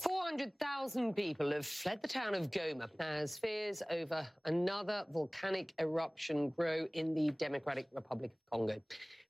400,000 people have fled the town of Goma as fears over another volcanic eruption grow in the Democratic Republic of Congo.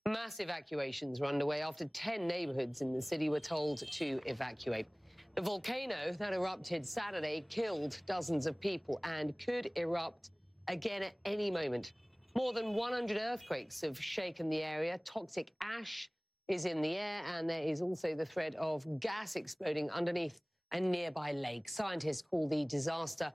Mass evacuations were underway after 10 neighborhoods in the city were told to evacuate. The volcano that erupted Saturday killed dozens of people and could erupt again at any moment. More than 100 earthquakes have shaken the area. Toxic ash is in the air, and there is also the threat of gas exploding underneath a nearby lake. Scientists call the disaster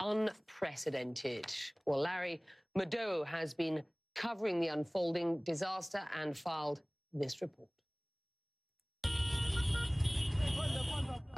unprecedented. Well, Larry Madowo has been covering the unfolding disaster and filed this report.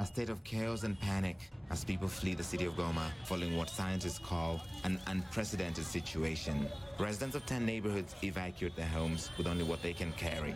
A state of chaos and panic as people flee the city of Goma following what scientists call an unprecedented situation. Residents of 10 neighborhoods evacuate their homes with only what they can carry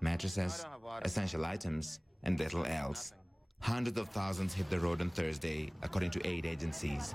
mattresses, essential items, and little else. Hundreds of thousands hit the road on Thursday, according to aid agencies.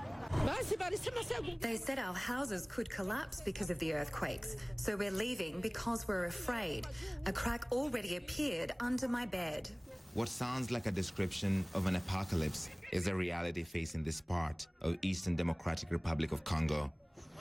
They said our houses could collapse because of the earthquakes, so we're leaving because we're afraid. A crack already appeared under my bed. What sounds like a description of an apocalypse is a reality facing this part of Eastern Democratic Republic of Congo.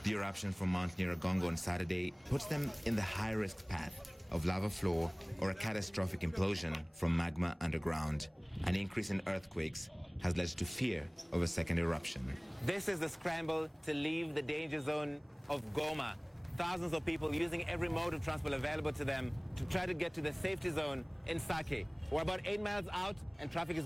The eruption from Mount Nyiragongo on Saturday puts them in the high-risk path of lava flow or a catastrophic implosion from magma underground. An increase in earthquakes has led to fear of a second eruption. This is the scramble to leave the danger zone of Goma. Thousands of people using every mode of transport available to them to try to get to the safety zone in Sake. We're about eight miles out and traffic is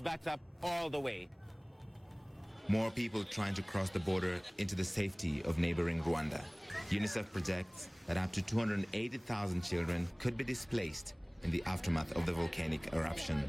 backed up all the way. More people trying to cross the border into the safety of neighboring Rwanda. UNICEF projects that up to 280,000 children could be displaced in the aftermath of the volcanic eruption.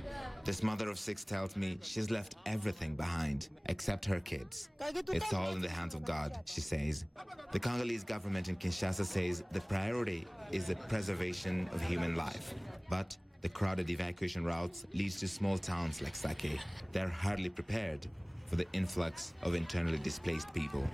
This mother of six tells me she's left everything behind except her kids. It's all in the hands of God, she says. The Congolese government in Kinshasa says the priority is the preservation of human life. But the crowded evacuation routes leads to small towns like Sake. They're hardly prepared for the influx of internally displaced people.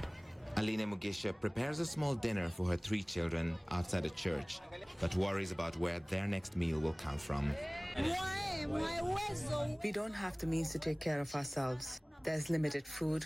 Aline Mugisha prepares a small dinner for her three children outside a church, but worries about where their next meal will come from. We don't have the means to take care of ourselves. There's limited food.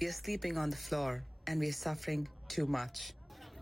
We are sleeping on the floor, and we are suffering too much.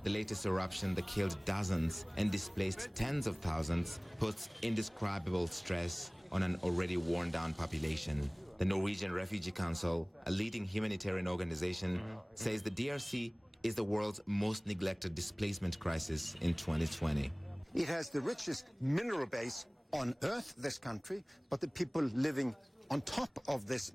The latest eruption that killed dozens and displaced tens of thousands puts indescribable stress on an already worn down population. The Norwegian Refugee Council, a leading humanitarian organization, says the DRC is the world's most neglected displacement crisis in 2020. It has the richest mineral base on earth, this country, but the people living on top of this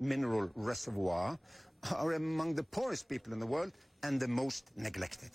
mineral reservoir are among the poorest people in the world and the most neglected.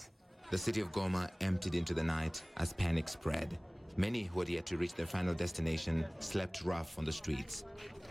The city of Goma emptied into the night as panic spread. Many who had yet to reach their final destination slept rough on the streets,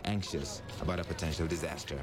anxious about a potential disaster.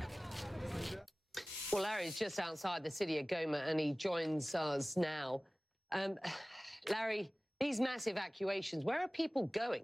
Well, Larry's just outside the city of Goma and he joins us now. Um, Larry, these mass evacuations, where are people going?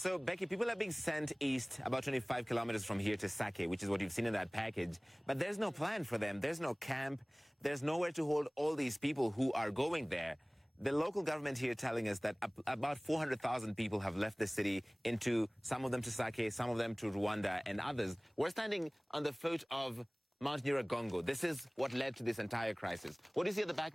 So, Becky, people are being sent east about 25 kilometers from here to Sake, which is what you've seen in that package. But there's no plan for them. There's no camp. There's nowhere to hold all these people who are going there. The local government here telling us that about 400,000 people have left the city into some of them to Sake, some of them to Rwanda and others. We're standing on the foot of Mount Nyiragongo. This is what led to this entire crisis. What do you see at the back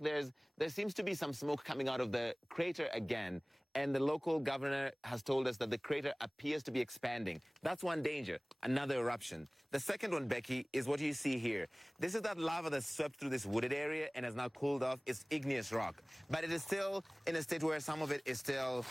there is there seems to be some smoke coming out of the crater again. And the local governor has told us that the crater appears to be expanding. That's one danger, another eruption. The second one, Becky, is what you see here. This is that lava that swept through this wooded area and has now cooled off. It's igneous rock. But it is still in a state where some of it is still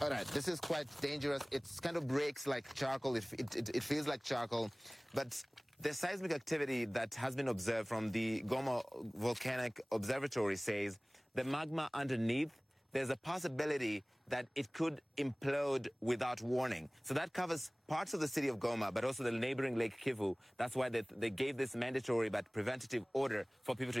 all right, this is quite dangerous. It kind of breaks like charcoal. It, it, it, feels like charcoal. But the seismic activity that has been observed from the Goma Volcanic Observatory says the magma underneath there's a possibility that it could implode without warning. So that covers parts of the city of Goma, but also the neighboring Lake Kivu. That's why they, they gave this mandatory but preventative order for people to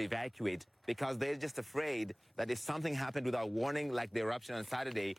evacuate because they're just afraid that if something happened without warning, like the eruption on Saturday,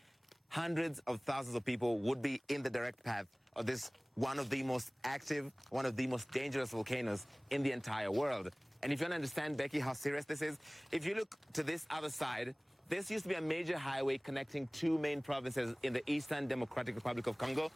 hundreds of thousands of people would be in the direct path of this one of the most active, one of the most dangerous volcanoes in the entire world. And if you want to understand, Becky, how serious this is, if you look to this other side, this used to be a major highway connecting two main provinces in the Eastern Democratic Republic of Congo.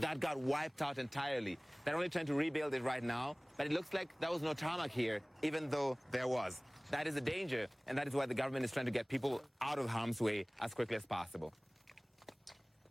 that got wiped out entirely. They're only trying to rebuild it right now, but it looks like there was no tarmac here, even though there was. That is a danger, and that is why the government is trying to get people out of harm's way as quickly as possible.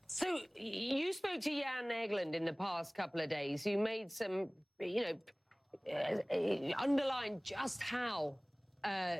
So you spoke to Jan Egeland in the past couple of days. You made some, you know, uh, uh, underline just how uh,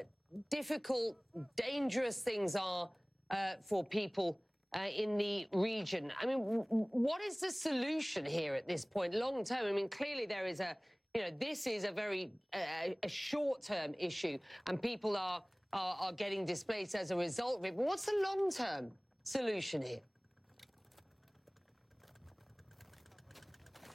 difficult, dangerous things are uh, for people uh, in the region. I mean, what is the solution here at this point, long term? I mean, clearly there is a, you know, this is a very a short-term issue, and people are, are are getting displaced as a result of it. But what's the long-term solution here?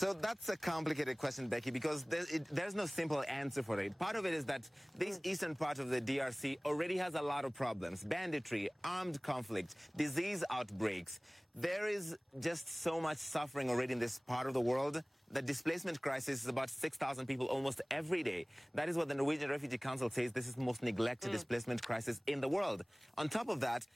So that's a complicated question, Becky, because there, it, there's no simple answer for it. Part of it is that this mm. eastern part of the DRC already has a lot of problems. Banditry, armed conflict, disease outbreaks. There is just so much suffering already in this part of the world. The displacement crisis is about 6,000 people almost every day. That is what the Norwegian Refugee Council says this is the most neglected mm. displacement crisis in the world. On top of that,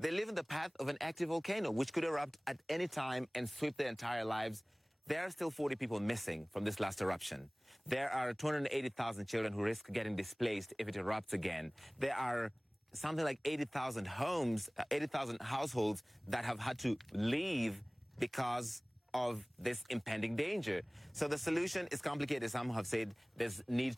they live in the path of an active volcano, which could erupt at any time and sweep their entire lives there are still 40 people missing from this last eruption. There are 280,000 children who risk getting displaced if it erupts again. There are something like 80,000 homes, uh, 80,000 households that have had to leave because of this impending danger. So the solution is complicated. Some have said there's need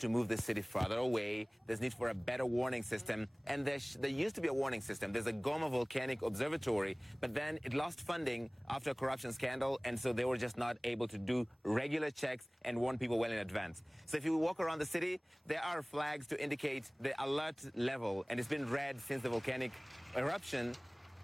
to move the city further away. There's need for a better warning system. And there, there used to be a warning system. There's a Goma Volcanic Observatory, but then it lost funding after a corruption scandal, and so they were just not able to do regular checks and warn people well in advance. So if you walk around the city, there are flags to indicate the alert level, and it's been red since the volcanic eruption,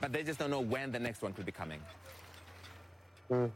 but they just don't know when the next one could be coming. Mm.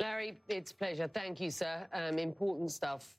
Larry, it's a pleasure. Thank you, sir. Um, important stuff.